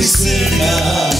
muy cerca,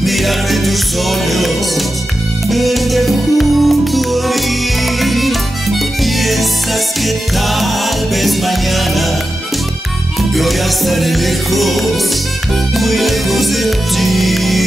mirarme tus ojos, verte junto a mí. Piensas que tal vez mañana yo ya estaré lejos, muy lejos de ti.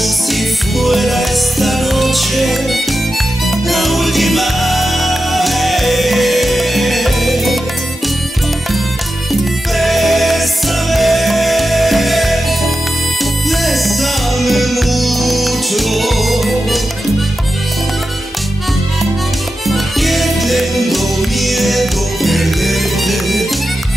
si fuera esta noche la última.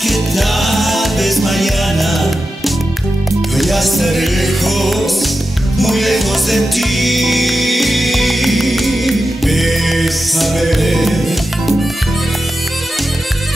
que tal vez mañana yo estaré lejos, muy lejos de ti. Bésame,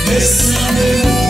bésame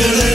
Billy.